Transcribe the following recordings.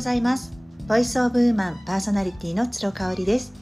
ございます。ボイスオブウーマンパーソナリティの鶴香織です。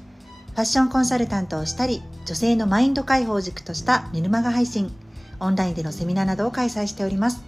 ファッションコンサルタントをしたり女性のマインド解放軸としたメルマガ配信オンラインでのセミナーなどを開催しております。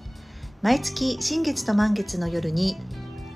毎月新月と満月の夜に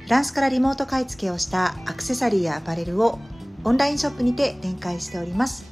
フランスからリモート買い付けをしたアクセサリーやアパレルをオンラインショップにて展開しております。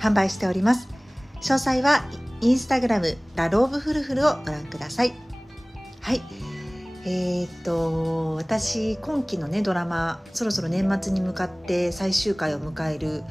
販売しております。詳細はインスタグラムラローブフルフルをご覧ください。はい。えー、っと私今期のねドラマそろそろ年末に向かって最終回を迎える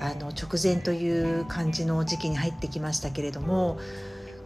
あの直前という感じの時期に入ってきましたけれども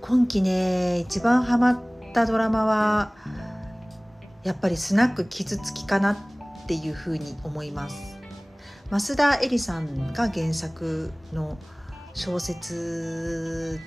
今期ね一番ハマったドラマはやっぱりスナック傷つきかなっていうふうに思います。増田絵里さんが原作の小説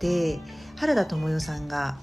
で原田知世さんが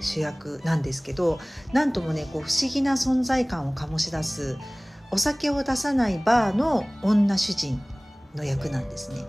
主役なんですけどなんともねこう不思議な存在感を醸し出すお酒を出さないバーの女主人の役なんですね。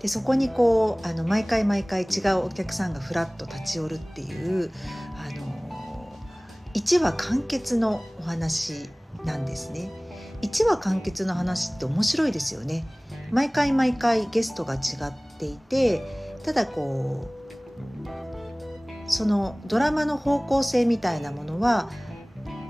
でそこにこうあの毎回毎回違うお客さんがふらっと立ち寄るっていうあの1話完結のお話なんですね。1話完結の話って面白いですよね。毎回毎回ゲストが違っていてただこうそのドラマの方向性みたいなものは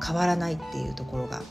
変わらないっていうところが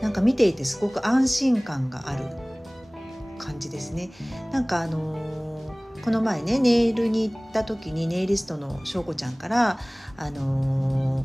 なんか見ていてすごく安心感がある感じですね。なんかあのー、この前ねネイルに行った時にネイリストの翔子ちゃんからあのー、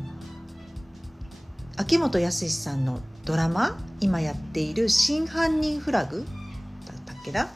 秋元康さんのドラマ今やっている「真犯人フラグ」だったっけな、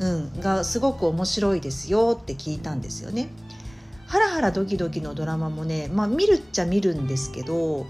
うん、がすごく面白いですよって聞いたんですよね。ハラハラドキドキのドラマもね、まあ、見るっちゃ見るんですけど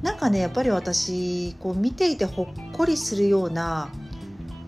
なんかねやっぱり私こう見ていてほっこりするような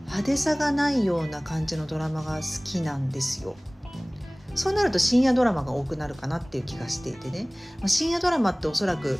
派手さがないような感じのドラマが好きなんですよ。そうなると深夜ドラマが多くなるかなっていう気がしていてね、ま、深夜ドラマっておそらく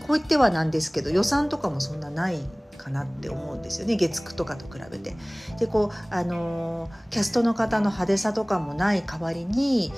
こう言ってはなんですけど予算とかもそんなないかなって思うんですよね月9とかと比べて。でこうあのー、キャストの方の派手さとかもない代わりに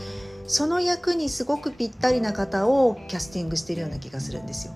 その役にすごくぴったりな方をキャスティングしているような気がするんですよ。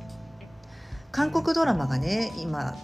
韓国ドラマがね今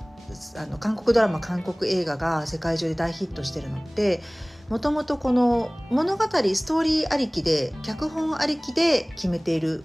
あの韓国ドラマ韓国映画が世界中で大ヒットしてるのってもともとこの物語ストーリーありきで脚本ありきで決めている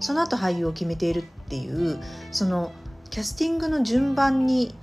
その後俳優を決めているっていうそのキャスティングの順番に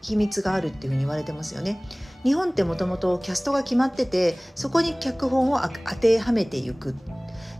秘密があるっていうふうに言われてますよね。日本ってもともとキャストが決まっててそこに脚本を当てはめていく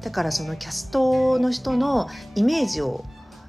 だからそのキャストの人のイメージを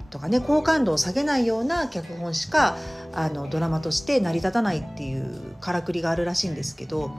とかね好感度を下げないような脚本しかあのドラマとして成り立たないっていうからくりがあるらしいんですけど、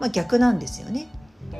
まあ、逆なんですよね。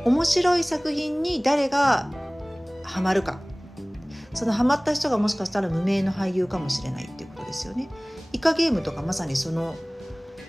面白い作品に誰がハマるかそのハマった人がもしかしたら無名の俳優かもしれないっていうことですよね。イカゲームとかまさにその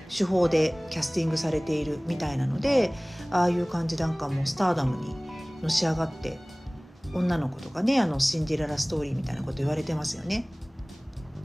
手法でキャスティングされているみたいなのでああいう感じなんかもスターダムにのし上がって女の子とかねあのシンデレラストーリーみたいなこと言われてますよね。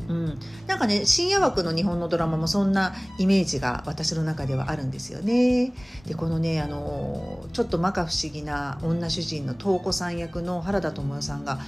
うん、なんかね深夜枠の日本のドラマもそんなイメージが私の中ではあるんですよね。でこのねあのちょっと摩訶不思議な女主人の瞳子さん役の原田知世さんが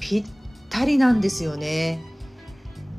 ぴったりなんですよね。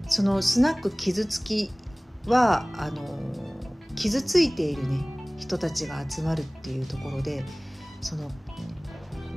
そのスナック傷つきはあの傷ついているね人たちが集まるっていうところでその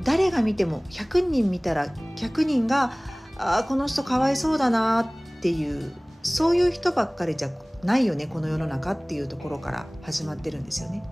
誰が見ても100人見たら100人があこの人かわいそうだなっていうそういう人ばっかりじゃないよねこの世の中っていうところから始まってるんですよね。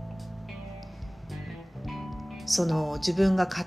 その自分が買っ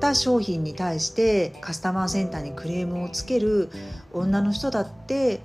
た商品に対してカスタマーセンターにクレームをつける女の人だって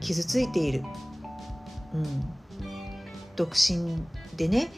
傷ついているうん、独身でね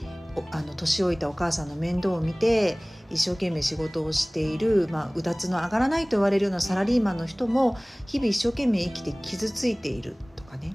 あの年老いたお母さんの面倒を見て一生懸命仕事をしている、まあ、うだつの上がらないと言われるようなサラリーマンの人も日々一生懸命生きて傷ついているとかね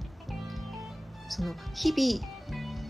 その日々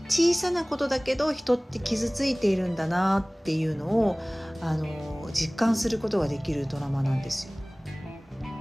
小さなことだけど人って傷ついているんだなっていうのをあの実感することができるドラマなんですよ。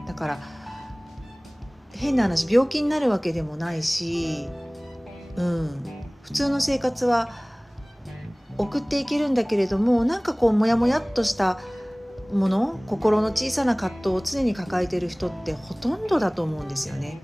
だから変な話病気になるわけでもないしうん、普通の生活は送っていけるんだけれどもなんかこうモヤモヤっとしたもの心の小さな葛藤を常に抱えてる人ってほとんどだと思うんですよね。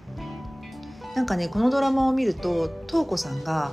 なんかねこのドラマを見ると瞳子さんが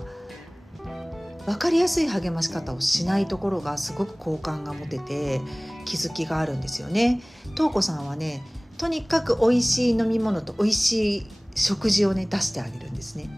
分かりやすい励まし方をしないところがすごく好感が持てて気づきがあるんですよね。瞳子さんはねとにかく美味しい飲み物と美味しい食事をね出してあげるんですね。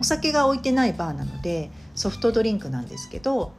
お酒が置いてないバーなのでソフトドリンクなんですけど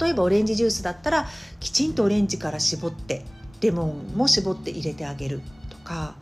例えばオレンジジュースだったらきちんとオレンジから絞ってレモンも絞って入れてあげるとか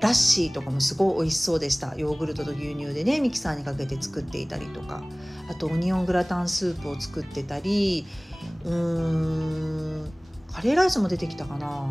ラッシーとかもすごい美味しそうでした。ヨーグルトと牛乳でねミキサーにかけて作っていたりとか。あとオニオングラタンスープを作ってたりうーんカレーライスも出てきたかな。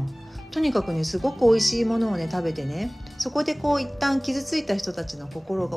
とにかくねすごく美味しいものをね食べてねそこでこう一旦傷ついた人たちの心を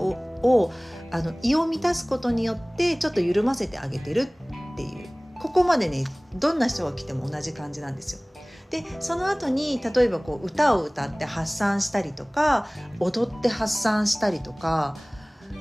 をあの胃を満たすことによってちょっと緩ませてあげてるっていうここまでねどんな人が来ても同じ感じなんですよ。でその後に例えばこう歌を歌って発散したりとか踊って発散したりとか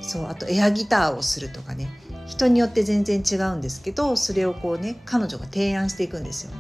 そうあとエアギターをするとかね人によって全然違うんですけどそれをこうね彼女が提案していくんですよ。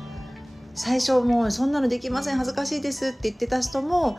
最初もうそんなのできません恥ずかしいですって言ってた人も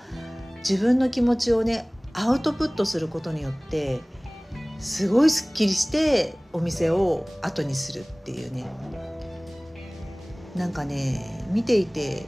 自分の気持ちをねアウトプットすることによってすごいすっきりしてお店を後にするっていうねなんかね見ていて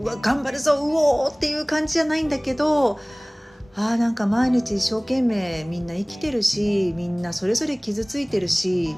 うわ頑張るぞうおーっていう感じじゃないんだけどあーなんか毎日一生懸命みんな生きてるしみんなそれぞれ傷ついてるし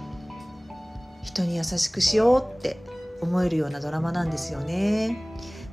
人に優しくしようって思えるようなドラマなんですよね。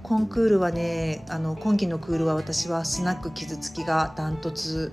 コンクールはねあの今期のクールは私はスナック傷つきがダントツ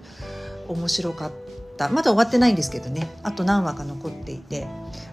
面白かった。まだ終わってないんですけどね。あと何話か残っていて。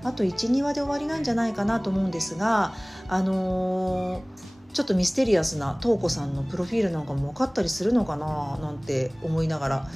あと12話で終わりなんじゃないかなと思うんですがあのーちょっとミステリアスな瞳子さんのプロフィールなんかも分かったりするのかななんて思いながら。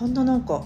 あんななんか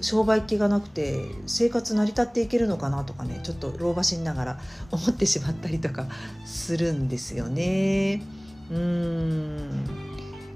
商売気がなくて生活成り立っていけるのかなとかねちょっと老婆心ながら 思ってしまったりとかするんですよね。うん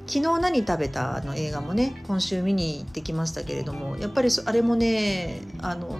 昨日何食べたの？映画もね今週見に行ってきましたけれどもやっぱりあれもねあの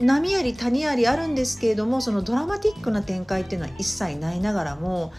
波あり谷ありあるんですけれどもそのドラマティックな展開っていうのは一切ないながらも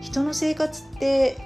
人の生活って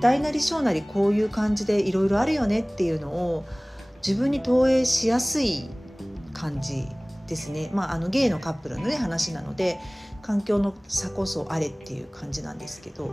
大なり小なりこういう感じでいろいろあるよねっていうのを自分に投影しやすい感じですね、まあ、あのゲイのカップルの、ね、話なので環境の差こそあれっていう感じなんですけど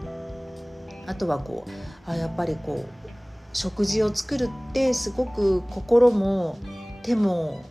あとはこうあやっぱりこう食事を作るってすごく心も手も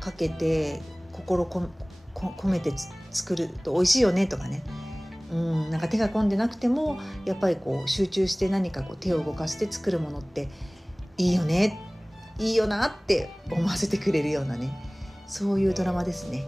かけて心ここ込めて作ると美味しいよねとかね。うんなんか手が込んでなくてもやっぱりこう集中して何かこう手を動かして作るものっていいよねいいよなって思わせてくれるようなねそういうドラマですね。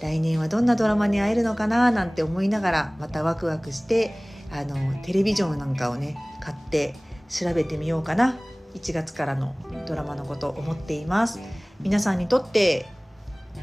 来年はどんなドラマに会えるのかななんて思いながらまたワクワクしてあのテレビジョンなんかをね買って調べてみようかな。1月からのドラマのこと思っています。皆さんにとって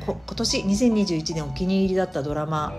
今年2021年お気に入りだったドラマ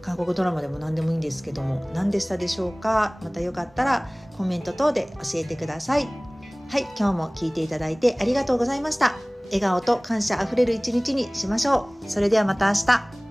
韓国ドラマでも何でもいいんですけども何でしたでしょうか？またよかったらコメント等で教えてください。はい今日も聞いていただいてありがとうございました。笑顔と感謝あふれる一日にしましょう。それではまた明日。